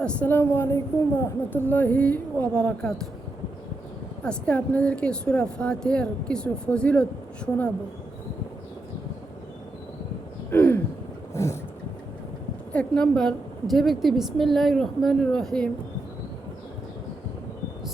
আসসালামু আলাইকুম রহমতুল্লাহি ওবরাকাত আজকে আপনাদেরকে সুরা ফাতের কিছু ফজিলত শোনাব। এক নাম্বার, যে ব্যক্তি বিসমিল্লাহ রহমান রহিম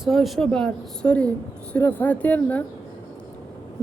ছয়শো বার, সরি, সুরা ফাতের না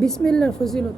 বিসমিল্লার ফজিলত।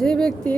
যে ব্যক্তি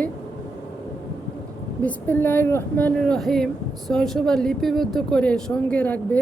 বিসমিল্লাহ রহমান রহিম ছয়শবার লিপিবদ্ধ করে সঙ্গে রাখবে।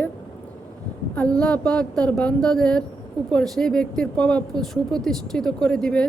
আল্লাহ পাক তার বান্দাদের উপর সেই ব্যক্তির প্রভাব সুপ্রতিষ্ঠিত করে দিবে।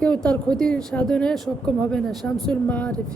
কেউ তার ক্ষতি সাধনে সক্ষম হবে না। শামসুল মারিফ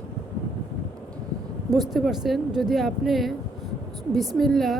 বুঝতে পারছেন? যদি আপনি বিসমিল্লা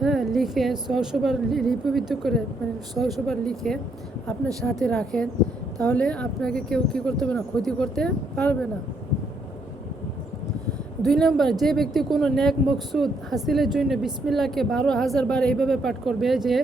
হ্যাঁ লিখে ছয়শবার লিপিবদ্ধ করে মানে ছয়শবার লিখে আপনার সাথে রাখেন, তাহলে আপনাকে কেউ কী করতে পারবে না? ক্ষতি করতে পারবে না। দুই নম্বর, যে ব্যক্তি কোনো ন্যাক মকসুদ হাসিলের জন্য বিসমিল্লাকে বারো হাজার বার এইভাবে পাঠ করবে যে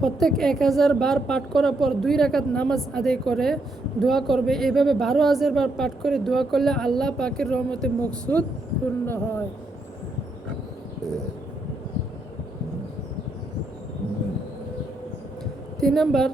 প্রত্যেক এক হাজার বার পাঠ করার পর দুই রাকাত নামাজ আদায় করে দোয়া করবে এইভাবে বারো হাজার বার পাঠ করে দোয়া করলে আল্লাহ পাকের রহমতে মকসুদ পূর্ণ হয়। তিন নম্বর,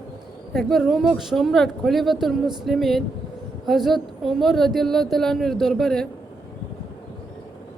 একবার রোমক সম্রাট খলিফাতুল মুসলিমিন হজরত ওমর রদিয়াল্লাহ তালের দরবারে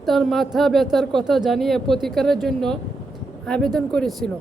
তার মাথা ব্যথার কথা জানিয়ে প্রতিকারের জন্য আবেদন করেছিল।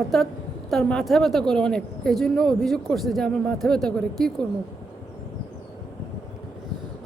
অর্থাৎ তার মাথা ব্যথা করে অনেক। এই জন্য অভিযোগ করছে যে আমার মাথা ব্যথা করে, কি করব?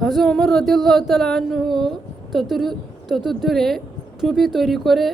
হজর ওমর রদিউল্লাহ তালু ততুদূরে টুপি তৈরি করে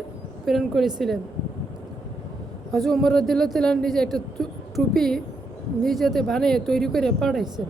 প্রেরণ করেছিলেন। হজর ওমর রদিউল্লাহ তালাহ নিজে একটা টুপি নিজেতে বানিয়ে তৈরি করে পাঠাইছেন।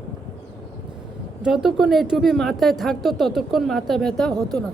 যতক্ষণ এই টুপি মাথায় থাকতো, ততক্ষণ মাথা ব্যথা হতো না।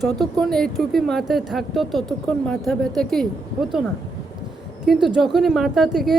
যতক্ষণ এই টুপি মাথায় থাকতো, ততক্ষণ মাথা ব্যথা কি হতো না। কিন্তু যখনই মাথা থেকে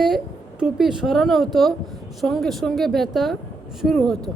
টুপি সরানো হতো, সঙ্গে সঙ্গে ব্যথা শুরু হতো।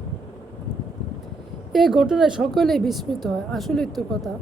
এই ঘটনায় সকলেই বিস্মিত হয়। আসলেই তো কথা,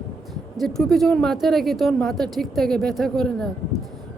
যে টুপি যখন মাথায় রাখি, তখন মাথা ঠিক থাকে, ব্যথা করে না।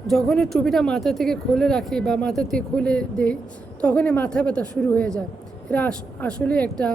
যখনই টুপিটা মাথা থেকে খুলে রাখি বা মাথা থেকে খুলে দিই, তখনই মাথা ব্যথা শুরু হয়ে যায়। এটা আসলে একটা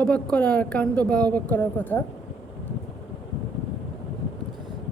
অবাক করার কাণ্ড বা অবাক করার কথা।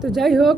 তো যাই হোক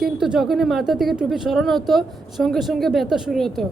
কিন্তু যখনই মাথা থেকে টুপি সরানো হতো, সঙ্গে সঙ্গে ব্যথা শুরু হতো।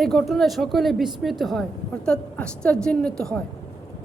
এই ঘটনায় সকলে বিস্মিত হয়, অর্থাৎ আশ্চর্যান্বিত হয়,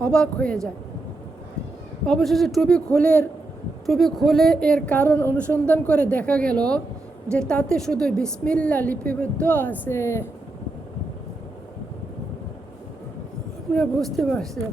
অবাক হয়ে যায়। অবশেষে টুপি খুলে টুপি খুলে এর কারণ অনুসন্ধান করে দেখা গেল যে তাতে শুধু বিসমিল্লা লিপিবদ্ধ আছে। আপনারা বুঝতে পারছেন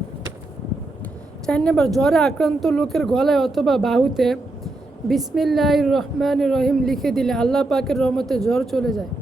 চার নম্বর, জ্বরে আক্রান্ত লোকের গলায় অথবা বাহুতে বিসমিল্লাহ রহমান রহিম লিখে দিলে আল্লাহ পাকের রহমতে জ্বর চলে যায়।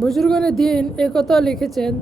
বুজুর্গনের দিন কথা লিখেছেন,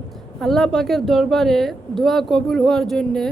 আল্লাহ পাকের দরবারে দোয়া কবুল হওয়ার জন্যে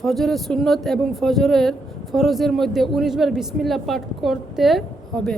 ফজরের সুন্নত এবং ফজরের ফরজের মধ্যে উনিশবার বিসমিল্লা পাঠ করতে হবে।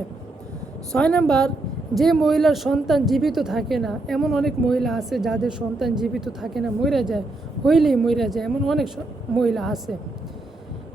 ছয় নম্বর যে মহিলার সন্তান জীবিত থাকে না, এমন অনেক মহিলা আছে যাদের সন্তান জীবিত থাকে না মরে যায়, হইলেই মরে যায়, এমন অনেক মহিলা আছে।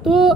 তো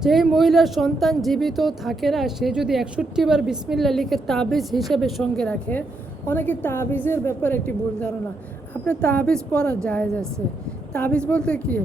যে মহিলার সন্তান জীবিত থাকে না, সে যদি একষট্টি বার বিসমিল্লা লিখে তাবিজ হিসেবে সঙ্গে রাখে, অনেকে তাবিজের ব্যাপারে একটি ভুল ধারণা। আপনার তাবিজ পড়া যায় আছে। তাবিজ বলতে কি?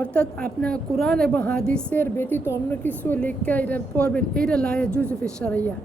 অর্থাৎ আপনার কোরআন এবং হাদিসের ব্যতীত অন্য কিছু লেখা এটা পড়বেন এইটা লাহে জুজুফিস সারাইয়া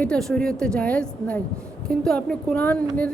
এটা শরীয়তে জায়েজ নাই। কিন্তু আপনি কোরআনের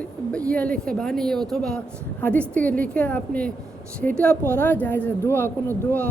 ইয়া লিখে বানিয়ে অথবা হাদিস থেকে লিখে আপনি সেটা পড়া যে দোয়া, কোনো দোয়া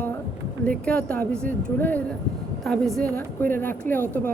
লেখা তাবিজে জুড়ে তাবিজে করে রাখলে অথবা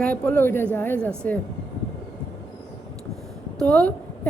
গায়ে পড়লে ওইটা জায়েজ আছে। তো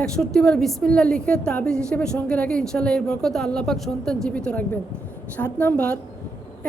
একষট্টি বার বিসমিল্লা লিখে তাবিজ হিসেবে সঙ্গে রাখে ইনশাল্লাহ এর বরকত আল্লাপাক সন্তান জীবিত রাখবেন। সাত নাম্বার,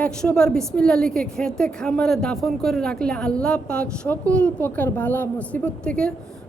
একশো বার বিসমিল্লা লিখে খেতে, খামারে দাফন করে রাখলে আল্লাহ পাক সকল প্রকার বালা, মুসিবত থেকে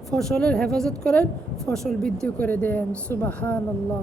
ফসলের হেফাজত করেন, ফসল বৃদ্ধি করে দেন। সুবাহান আল্লাহ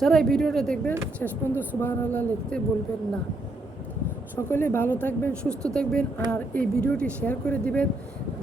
যারা এই ভিডিওটা দেখবেন, শেষ পর্যন্ত সুবাহান আল্লাহ লিখতে বলবেন না। সকলে ভালো থাকবেন, সুস্থ থাকবেন আর এই ভিডিওটি শেয়ার করে দিবেন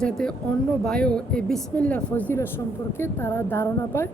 যাতে অন্য বায়ো এই বিসমিল্লা ফজিলা সম্পর্কে তারা ধারণা পায়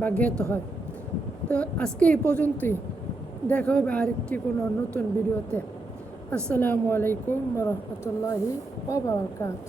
বা জ্ঞাত হয়। তো আজকে এই পর্যন্তই। দেখা হবে আরেকটি কোনো নতুন ভিডিওতে। আসসালামু আলাইকুম রহমতুল্লাহি ওবরাকাত